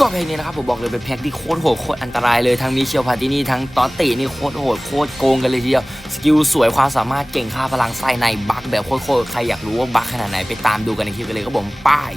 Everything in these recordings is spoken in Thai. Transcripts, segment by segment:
ก็เพลงนี้นะครับผมบอกเลยเป็นแพ็กที่โคตรโหดโคตรอันตรายเลยทั้งมิเชลพาตินี่ทั้งตอตตินี่โคตรโหดโคตรโกงกันเลยทีเดียวสกิลสวยความสามารถเก่งค่าพลังไส้ในบัคแบบโคตรใครอยากรู้ว่าบัคขนาดไหนไปตามดูกันในคลิปกันเลยครับผมป้าย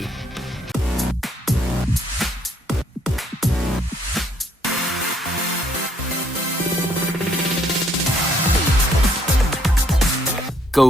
กู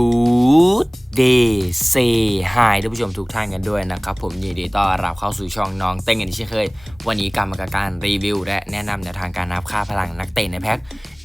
Good day say hi ท่านผู้ชมทุกท่านกันด้วยนะครับ ผมยินดีต้อนรับเข้าสู่ช่องน้องเต้นกันที่เช่นเคย วันนี้กรรมการรีวิว และแนะนำแนวทางการนับค่าพลังนักเตะในแพ็ค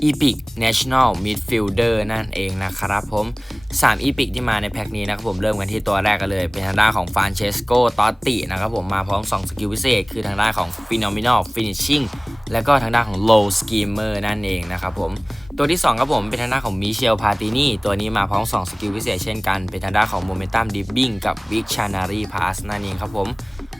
Epic National Midfielder นั่นเองนะครับผม 3 Epic ที่มาในแพ็คนี้นะครับผมเริ่มกันที่ตัวแรกกันเลย เป็นทางด้านของฟานเชสโกตอตตินะครับผมมาพร้อม 2 สกิลพิเศษ คือทางด้านของ Phenomenal Finishing แล้วก็ทางด้านของ Low Schemer นั่นเองนะครับผม ตัวที่ 2 ครับผมเป็นทางด้านของมิเชลพาตินีตัวนี้มาพร้อม 2 สกิลพิเศษเช่นกัน เป็นทางด้านของโมเมนตัมดิบบิ้งกับวิกชานารีพาสนั่นเองครับผม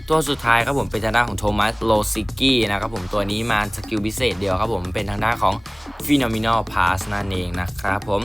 ตัวสุดท้ายครับผมเป็นทางด้านของโทมัสโลซิกี้นะครับผมตัวนี้มาสกิลพิเศษเดียวครับผมเป็นทางด้านของ Phenomenal Pass นั่นเองนะครับผม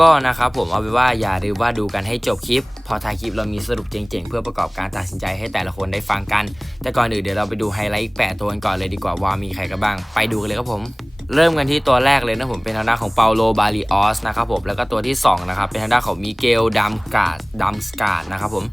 ก็นะครับผมเอาไปว่าอย่าลืมว่าดูกันให้จบคลิป พอท้ายคลิปเรามีสรุปเจ๋งๆ เพื่อประกอบการตัดสินใจให้แต่ละคนได้ฟังกัน แต่ก่อนอื่นเดี๋ยวเราไปดูไฮไลท์อีกแปดตัวกันก่อนเลยดีกว่าว่ามีใครกันบ้าง ไปดูกันเลยครับผม เริ่มกันที่ตัวแรกเลยนะผมเป็นทางด้านของเปาโลบาลิออสนะครับผมแล้วก็ตัวที่2นะครับเป็นทางด้านของมิเกลดัมกาดดัมสกาดนะครับผม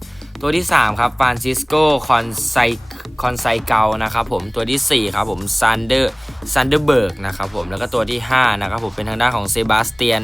ตัวที่ 3 ครับฟรานซิสโกคอนไซคอนไซเกานะครับผมตัวที่ 4 ครับผมซันเดอร์ซันเดอร์เบิร์กนะครับผมแล้วก็ตัวที่ 5 นะครับผมเป็นทางด้านของเซบาสเตียน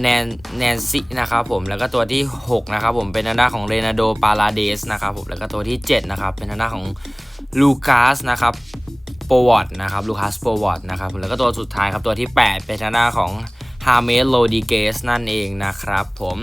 แนนแนนซินะครับผมแล้วก็ตัวที่ 6 นะครับผมเป็นทางด้านของเรนาโดปาลาเดสนะครับผมแล้วก็ตัวที่ 7 นะครับ เป็นทางด้านของลูคัสนะครับโปวอตนะครับลูคัสโปวอตนะครับแล้วก็ตัวสุดท้ายครับตัวที่ 8 เป็นทางด้านของฮาเมสโลดิเกสนั่นเองนะครับผม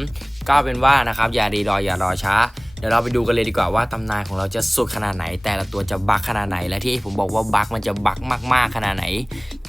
ก็เป็นว่านะครับอย่ารีรออย่ารอช้า เดี๋ยวเราไปดูกันเลยดีกว่าว่าตำนานของเราจะสุดขนาดไหน แต่ละตัวจะบักขนาดไหน และที่ผมบอกว่าบักมันจะบักมากๆขนาดไหน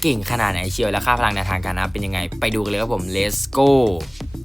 เก่งขนาดไหนเชียวและค่าพลังในทางการนับเป็นยังไง ไปดูกันเลยครับผม let's go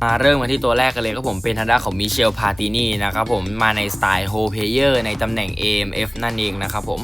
มาเริ่มมาที่ตัวแรกกันเลยครับผมเป็นทางด้านของมิเชลพาตินีนะครับผมมาในสไตล์โฮเพเยอร์ในตำแหน่ง AMF นั่นเองนะครับผม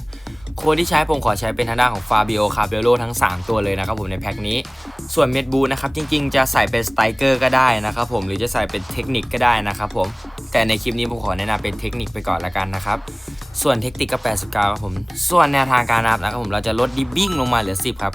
คนที่ใช้ผมขอใช้เป็นทางด้านของฟาบิโอคาเบโลทั้ง 3 ตัวเลยนะครับผมในแพ็คนี้ ส่วนเมดบูนะครับจริงๆ จะใส่เป็นสไตรเกอร์ก็ได้นะครับผมหรือจะใส่เป็นเทคนิคก็ได้นะครับผมแต่ในคลิปนี้ผมขอแนะนำเป็นเทคนิคไปก่อนละกันนะครับส่วนเทคนิคก็ 89ครับผมส่วนแนวทางการนับนะครับผมเราจะลดดิบบิ้งลงมาเหลือ 10 ครับ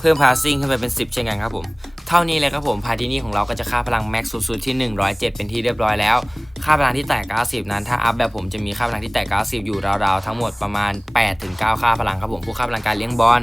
เพิ่มพาสซิ่งขึ้นไปเป็น 10 เช่นกันครับผม เท่านี้เลยครับผมพาที่นี่ของเราก็จะค่าพลังแม็กซ์สูงสุดที่ 107 เป็นที่เรียบร้อยแล้ว ค่าพลังที่แตก 90 นั้นถ้าอัพแบบผมจะมีค่าพลังที่แตก 90 อยู่ราวๆทั้งหมดประมาณ 8-9 ค่าพลังครับผมพวกค่าพลังการเลี้ยงบอล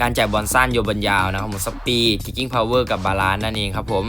การจ่ายบอลสั้นโยบอลยาวนะครับผมสปีดกิกกิ้งพาวเวอร์กับบาลานซ์นั่นเองครับผม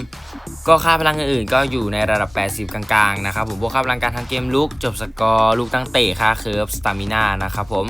ก็ค่าพลังอื่นๆก็อยู่ในระดับ 80 กลางๆนะครับผมพวกค่าพลังการทางเกมลุกจบสกอร์ลูกตั้งเตะค่าเคิร์ฟสตามิน่านะครับผม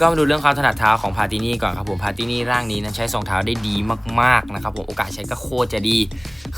ก็มาดูเรื่องความถนัดเท้าของพาตินี่ก่อนครับผมพาตินี่ร่างนี้นั้นใช้สองเท้าได้ดีมากๆนะครับผมโอกาสใช้ก็โคตรจะดี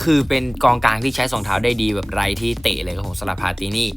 คือเป็นกองกลางที่ใช้สองเท้าได้ดีแบบไรที่เตะเลยครับผมสำหรับพาตินี่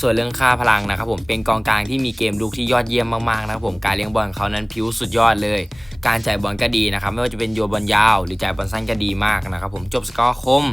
ส่วนเรื่องค่าพลังนะครับผมเป็นกองกลางที่มีเกมลุกที่ยอดเยี่ยมมากๆนะครับผมการเลี้ยงบอลของเขานั้นพิ้วสุดยอดเลย การจ่ายบอลก็ดีนะครับไม่ว่าจะเป็นโยบอลยาว หรือจ่ายบอลสั้นก็ดีมากนะครับผมจบสกอร์คม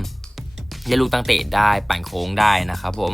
เล่นลูกตั้งเตะได้ปั่นโค้งได้นะครับผม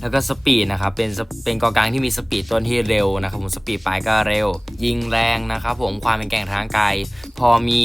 แล้วก็สปีดนะครับเป็นเป็นกองกลางที่มีสปีดต้นที่เร็วนะครับผมสปีดปลายก็เร็ว ยิงแรงนะครับผมความเป็นแกร่งทางกายพอมี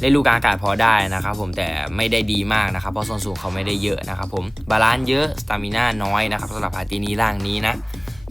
เล่นลูกกลางอากาศพอได้นะครับผมแต่ไม่ได้ดีมากนะครับเพราะส่วนสูงเขาไม่ได้เยอะนะครับผมบาลานซ์เยอะสตามิน่าน้อยนะครับสำหรับพาร์ตีนี้ร่างนี้นะ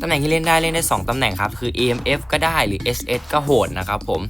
ตำแหน่งที่เล่นได้เล่นได้ 2ตำแหน่งครับคือ EMF ก็ได้หรือ SS ก็โหดนะครับผม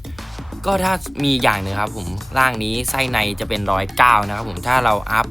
ก็ถ้ามีอย่างหนึ่งครับผมร่างนี้ไส้ในจะเป็นร้อยเก้านะครับผมถ้าเราอัพ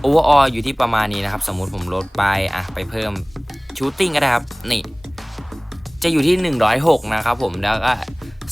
โอเวอร์อออยู่ที่ประมาณนี้นะครับ สมมุติผมลดไปอะไปเพิ่มชูตติ้งก็ได้ครับ นี่ จะอยู่ที่ 106 นะครับผมแล้วก็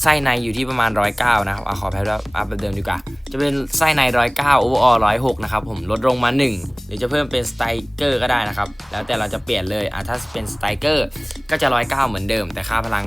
ไส้ในอยู่ที่ประมาณ 109 นะครับอะขอแพ้แล้วอัพแบบเดิมดีกว่า จะเป็นไส้ใน 109โอเวอร์ออ106 นะครับผมลดลงมา 1 หรือจะเพิ่มเป็นสไตรเกอร์ก็ได้นะครับ แล้วแต่เราจะเปลี่ยนเลยอะถ้าเป็นสไตรเกอร์ก็จะ 109 เหมือนเดิม แต่ค่าพลัง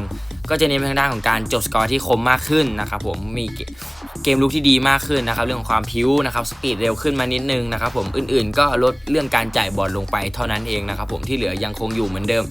ก็จะเน้นไปทางด้านของการจบสกอร์ที่คมมากขึ้นนะครับผมมีเกมลุกที่ดีมากขึ้นนะครับเรื่องของความพิ้วนะครับสปีดเร็วขึ้นมานิดนึงนะครับผมอื่นๆ ก็ลดเรื่องการจ่ายบอลลงไปเท่านั้นเองนะครับผมที่เหลือยังคงอยู่เหมือนเดิม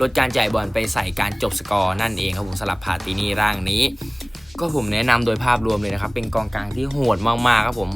ลดการจ่ายบอลไปใส่การจบสกอร์นั่นเองครับผมสลับพาตินีร่างนี้ ก็ผมแนะนำโดยภาพรวมเลยนะครับเป็นกองกลางที่โหดมากๆครับผม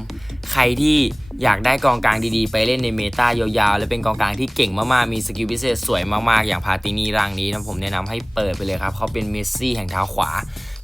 ใครที่ อยากได้กองกลางดีๆ ไปเล่นในเมตายาวๆ และเป็นกองกลางที่เก่งมากๆ มีสกิลพิเศษสวยมากๆ อย่างพาตินีร่างนี้นะผมแนะนำให้เปิดไปเลยครับ เขาเป็นเมสซี่แห่งเท้าขวา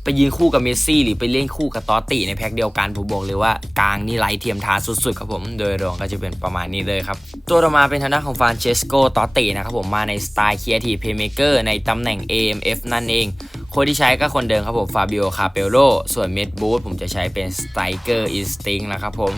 ไปยืนคู่กับเมสซี่หรือไปเล่นคู่กับตอตติในแพ็คเดียวกันผมบอกเลยว่ากลางนี่ไรเทียมทานสุดๆครับผมโดยรวมก็จะเป็นประมาณนี้เลยครับตัวต่อมาเป็นทางด้านของฟรานเชสโกตอตตินะครับผมมาในสไตล์เคียร์ทีเพย์เมเกอร์ในตำแหน่ง AMF นั่นเองคนที่ใช้ก็คนเดิมครับผมฟาบิโอคาเปโลส่วนเมดบูทผมจะใช้เป็นสไตเกอร์อินสติงนะครับผม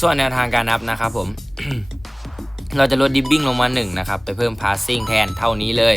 ส่วนแนวทางการนับนะครับผม เราจะลดดิบบิ้งลงมา1นะครับ ไปเพิ่มพาสซิ่งแทนเท่านี้เลย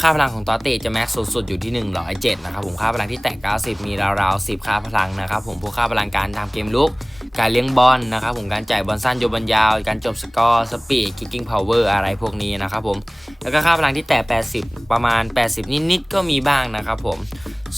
ค่าพลังของตอเตจะแม็กสูงสุดอยู่ที่ 107 นะครับผม ค่าพลังที่แตก90 มีราวๆ 10 ค่าพลังนะครับผม พวกค่าพลังการทำเกมลุก การเลี้ยงบอลนะครับผม การจ่ายบอลสั้นโยบอลยาว การจบสกอร์ สปีด คิกกิ้งพาวเวอร์อะไรพวกนี้นะครับผม แล้วก็ค่าพลังที่แตะ80 ประมาณ 80 นิดๆ ก็มีบ้างนะครับผม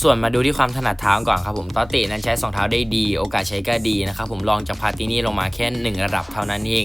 ส่วนมาดูที่ความถนัดเท้าก่อนครับผมตอเตนั้นใช้สองเท้าได้ดี โอกาสใช้ก็ดีนะครับผมลองจากพาตินี่ลงมาแค่1ระดับเท่านั้นเอง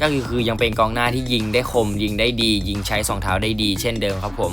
ก็คือคือยังเป็นกองหน้าที่ยิงได้คม ยิงได้ดี ยิงใช้สองเท้าได้ดี เช่นเดิมครับผม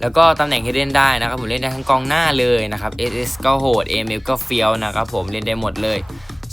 แล้วก็ตำแหน่งที่เล่นได้นะครับผมเล่นได้ทั้งกองหน้าเลยนะครับ SS ก็โหด AMF ก็เฟี้ยวนะครับผมเล่นได้หมดเลย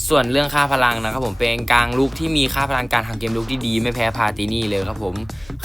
ส่วนเรื่องค่าพลังนะครับผมเป็นกลางลุกที่มีค่าพลังการทำเกมลุกที่ดีไม่แพ้พาตินี่เลยครับผม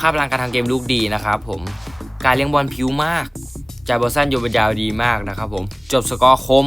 ค่าพลังการทำเกมลุกดีนะครับผมการเลี้ยงบอลผิวมาก จ่ายบอลสั้นโยบอลยาวดีมากนะครับผม จบสกอร์คม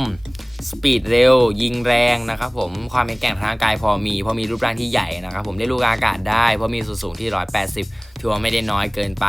สปีดเร็ว ยิงแรงนะครับผม ความเป็นแกร่งทางร่างกายพอมี พอมีรูปร่างที่ใหญ่นะครับผม ได้ลูกอากาศได้พราะมีส่วนสูงที่ 180 ถือว่าไม่ได้น้อยเกินไป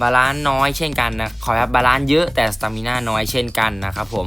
บาลานซ์น้อยเช่นกันนะ ขอครับบาลานซ์เยอะแต่สตามิน่าน้อยเช่นกันนะครับผม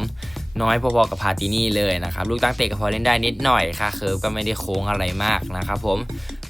น้อยพอๆกับพาตินี่เลยนะครับ ลูกตั้งเตะก็พอเล่นได้นิดหน่อยค่ะเคิร์ฟก็ไม่ได้โค้งอะไรมากนะครับผม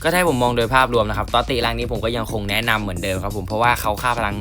ก็ถ้าผมมองโดยภาพรวมนะครับ ตอติร่างนี้ผมก็ยังคงแนะนำเหมือนเดิมครับผม เพราะว่าเขาค่าพลัง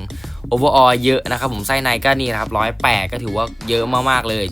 โอเวอร์ออเยอะนะครับผมไส้ในก็นี่นะครับร้อยแปดก็ถือว่าเยอะมากๆเลย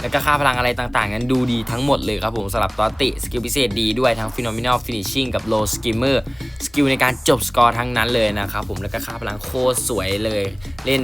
แล้วก็ค่าพลังอะไรต่างๆ นั้นดูดีทั้งหมดเลยครับผมสำหรับตอติสกิลพิเศษดีด้วยทั้ง Phenomenal Finishing กับ Low Skimmer สกิลในการจบสกอร์ทั้งนั้นเลยนะครับผมแล้วก็ค่าพลังโคตรสวยเลย เล่น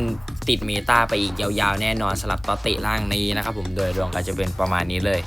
ติดเมตาไปอีกยาวๆ แน่นอนสำหรับตอติร่างนี้นะครับผมโดยรวมก็จะเป็นประมาณนี้เลย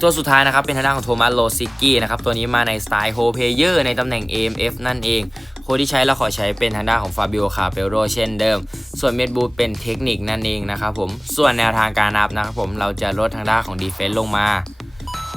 ตัวสุดท้ายนะครับเป็นทางด้านของโทมัสโลซิกี้นะครับตัวนี้มาในสไตล์โฮเพเยอร์ในตำแหน่ง AMF นั่นเอง คนที่ใช้เราขอใช้เป็นทางด้านของฟาบิโอคาเปโรเช่นเดิม ส่วนเมดบูเป็นเทคนิคนั่นเองนะครับผม ส่วนแนวทางการนับนะครับผมเราจะลดทางด้านของดีเฟนซ์ลงมา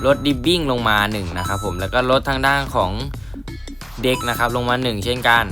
ลดดิบบิ้งลงมา1นะครับผมแล้วก็ลดทางด้านของเด็กนะครับลงมา 1 เช่นกัน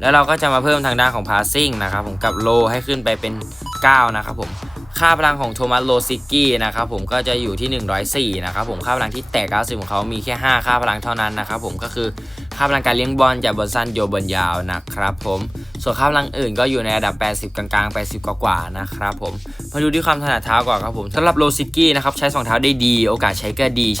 แล้วเราก็จะมาเพิ่มทางด้านของพาสซิ่งนะครับผมกับโลให้ขึ้นไปเป็น 9 นะครับผม ค่าพลังของโทมัสโลซิกี้นะครับผมก็จะอยู่ที่ 104นะครับผมค่าพลังที่แตก90ของเขามีแค่ 5 ค่าพลังเท่านั้นนะครับผมก็คือค่าพลังการเลี้ยงบอลจากบอลสั้นโยบอลยาวนะครับผมส่วนค่าพลังอื่นก็อยู่ในระดับ 80 กลางๆ 80 กว่าๆนะครับผมมาดูที่ความถนัดเท้าก่อนครับผมสำหรับโลซิกี้นะครับใช้สองเท้าได้ดี โอกาสใช้ก็ดีเ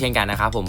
ช่นกันนะครับผม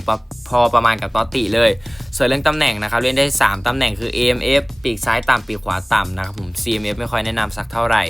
พอประมาณกับตอตติเลย ส่วนเรื่องตำแหน่งนะครับเล่นได้ 3ตำแหน่งคือ AMF ปีกซ้ายต่ำปีกขวาต่ำนะครับผม CMF ไม่ค่อยแนะนำสักเท่าไหร่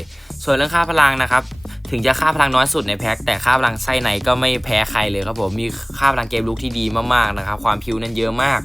ส่วนเรื่องค่าพลังนะครับ ถึงจะค่าพลังน้อยสุดในแพ็คแต่ค่าพลังไส้ในก็ไม่แพ้ใครเลยครับผมมีค่าพลังเกมลุกที่ดีมากๆนะครับความพิวนั้นเยอะมาก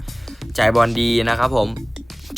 จ่ายบอลดีนะครับผม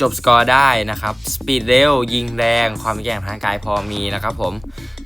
จบสกอร์ได้นะครับสปีดเร็วยิงแรงความแกร่งทางกายพอมีนะครับผม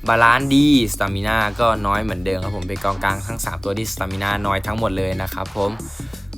บาลานซ์ดีสตามิน่าก็น้อยเหมือนเดิมครับผมเป็นกองกลางทั้ง 3 ตัวที่สตามิน่าน้อยทั้งหมดเลยนะครับผม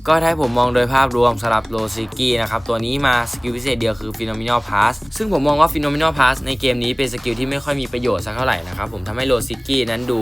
ก็ถ้าผมมองโดยภาพรวมสำหรับโรซิกี้นะครับ ตัวนี้มาสกิลพิเศษเดียวคือ Phenomenal Pass ซึ่งผมมองว่า Phenomenal Pass ในเกมนี้เป็นสกิลที่ไม่ค่อยมีประโยชน์สักเท่าไหร่นะครับ ผมทำให้โรซิกี้นั้นดู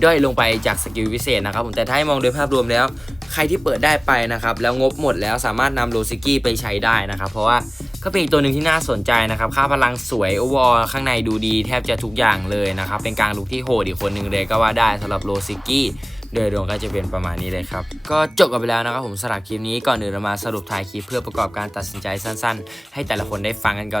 ด้อยลงไปจากสกิลพิเศษนะครับผมแต่ถ้าให้มองโดยภาพรวมแล้ว ใครที่เปิดได้ไปนะครับแล้วงบหมดแล้วสามารถนำโรซิกี้ไปใช้ได้นะครับเพราะว่าก็เป็นอีกตัวหนึ่งที่น่าสนใจนะครับ ค่าพลังสวยโอเวอร์ข้างในดูดีแทบจะทุกอย่างเลยนะครับ เป็นกลางลุกที่โหดอีกคนหนึ่งเลยก็ว่าได้สำหรับโรซิกี้ โดยรวมก็จะเป็นประมาณนี้เลยครับ ก็จบกันไปแล้วนะครับผมสำหรับคลิปนี้ก่อนอื่นเรามาสรุปท้ายคลิปเพื่อประกอบการตัดสินใจสั้นๆ ให้แต่ละคนได้ฟังกันก่อ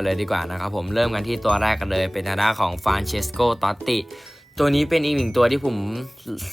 นเลยดีกว่านะครับผมเริ่มกันที่ตัวแรกกันเลย เป็นทางด้านของฟานเชสโกตอตติตัวนี้เป็นอีกหนึ่งตัวที่ผม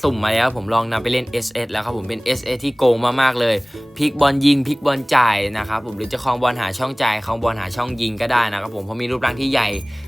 สุ่มมาแล้วผมลองนำไปเล่น SS แล้วครับผมเป็น SS ที่โกงมากๆเลยพลิกบอลยิงพลิกบอลจ่ายนะครับผมหรือจะคลองบอลหาช่องจ่ายคลองบอลหาช่องยิงก็ได้นะครับผมเพราะมีรูปร่างที่ใหญ่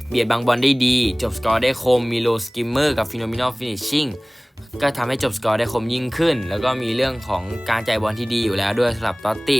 เบียดบังบอลได้ดี จบสกอร์ได้คมมีโลสกิมเมอร์กับฟิโนมินอลฟินิชชิ่ง ก็ทำให้จบสกอร์ได้คมยิ่งขึ้น แล้วก็มีเรื่องของการจ่ายบอลที่ดีอยู่แล้วด้วยสำหรับตอตติ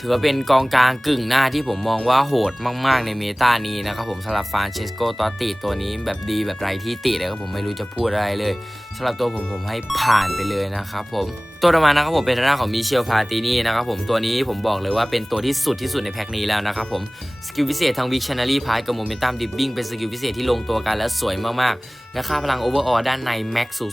ถือว่าเป็นกองกลางกึ่งหน้าที่ผมมองว่าโหดมากๆในเมตานี้นะครับผมสำหรับฟานเชสโกตอตติตัวนี้แบบดีแบบไรที่ติเลยครับผมไม่รู้จะพูดอะไรเลยสำหรับตัวผมผมให้ผ่านไปเลยนะครับผมตัวต่อมานะครับผมเป็นทางด้านของมิเชลพาตินี่นะครับผมตัวนี้ผมบอกเลยว่าเป็นตัวที่สุดที่สุดในแพ็คนี้แล้วนะครับผมสกิลพิเศษทางวิกชันนารีพาร์กับโมเมนตัมดิบบิ้งเป็นสกิลพิเศษที่ลงตัวกันและสวยมากๆ และค่าพลังโอเวอร์ออด้านในแม็กสูง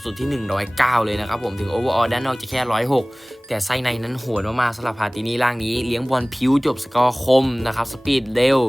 สุดที่ 109 เลยนะครับผมถึงโอเวอร์ออด้านนอกจะแค่ 106 แต่ไส้ในนั้นโหดมากๆสำหรับพาตินี่ร่างนี้เลี้ยงบอลพิ้วจบสกอร์คมนะครับสปีดเร็ว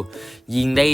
ยิงได้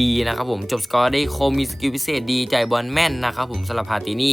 ดีนะครับผมจบสกอร์ได้คมมีสกิลพิเศษดีใจบอลแม่นนะครับผมสำหรับพาตินี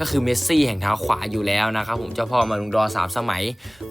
ก็คือเมสซี่แห่งเท้าขวาอยู่แล้วนะครับผมเจ้าพ่อมาลุงดอสามสมัย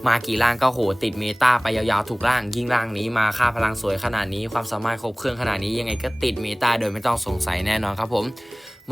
มากี่ร่างก็โหติดเมตาไปยาวๆถูกร่าง ยิ่งร่างนี้มาค่าพลังสวยขนาดนี้ความสามารถครบเครื่องขนาดนี้ยังไงก็ติดเมตาโดยไม่ต้องสงสัยแน่นอนครับผม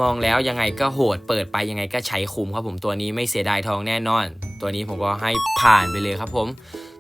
มองแล้วยังไงก็โหดเปิดไปยังไงก็ใช้คุ้มครับผมตัวนี้ไม่เสียดายทองแน่นอน ตัวนี้ผมก็ให้ผ่านไปเลยครับผม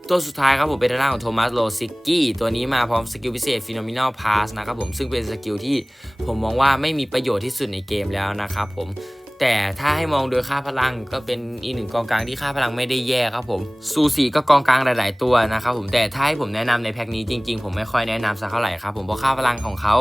ตัวสุดท้ายครับผมเป็นทางด้านของโทมัสโลซิกกี้ตัวนี้มาพร้อมสกิลพิเศษฟิโนมินลพาสนะครับผมซึ่งเป็นสกิลที่ผมมองว่าไม่มีประโยชน์ที่สุดในเกมแล้วนะครับผม แต่ถ้าให้มองโดยค่าพลังก็เป็นอีกหนึ่งกองกลางที่ค่าพลังไม่ได้แย่ครับผมซูสีก็กองกลางหลาย ๆ ตัวนะครับผมแต่ถ้าให้ผมแนะนำในแพ็กนี้จริง ๆ ผมไม่ค่อยแนะนำสักเท่าไหร่ครับผมเพราะค่าพลังของเขา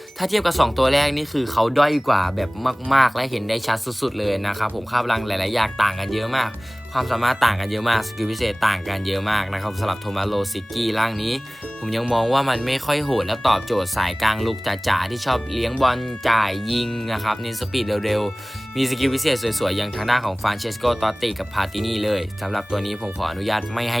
ถ้าเทียบกับ 2 ตัวแรกนี่คือเขาด้อยกว่าแบบมาก ๆ และเห็นได้ชัดสุด ๆ เลยนะครับผมค่าพลังหลาย ๆ อย่างต่างกันเยอะมาก ความสามารถต่างกันเยอะมากสกิลพิเศษต่างกันเยอะมากนะครับสำหรับโทมาโลซิกี้ร่างนี้ ผมยังมองว่ามันไม่ค่อยโหดและตอบโจทย์สายกลางลุกจ๋าๆที่ชอบเลี้ยงบอลจ่ายยิงนะครับเน้นสปีดเร็วๆ มีสกิลพิเศษสวยๆ อย่างทางด้านของฟานเชสโกตอตติกับพาตินีเลยสำหรับตัวนี้ผมขออนุญาตไม่ให้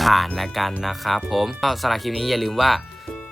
ผ่านละกันนะครับผมก็สำหรับคลิปนี้อย่าลืมว่า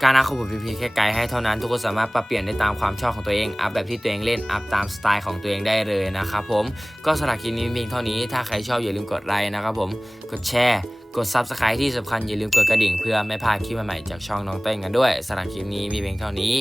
การอัพของผมเป็นเพียงแค่ไกด์ให้เท่านั้นทุกคนสามารถปรับเปลี่ยนได้ตามความชอบของตัวเอง อัพแบบที่ตัวเองเล่น อัพตามสไตล์ของตัวเองได้เลยนะครับผม ก็สำหรับคลิปนี้เพียงเท่านี้ ถ้าใครชอบอย่าลืมกดไลค์นะครับผม กดแชร์ กด Subscribe ที่สำคัญอย่าลืมกดกระดิ่งเพื่อไม่พลาดคลิปใหม่ๆจากช่องน้องเต้นกันด้วยสำหรับคลิปนี้มีเพียงเท่านี้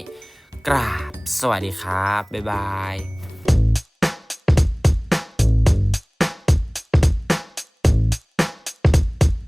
กราบ สวัสดีครับ บ๊ายบาย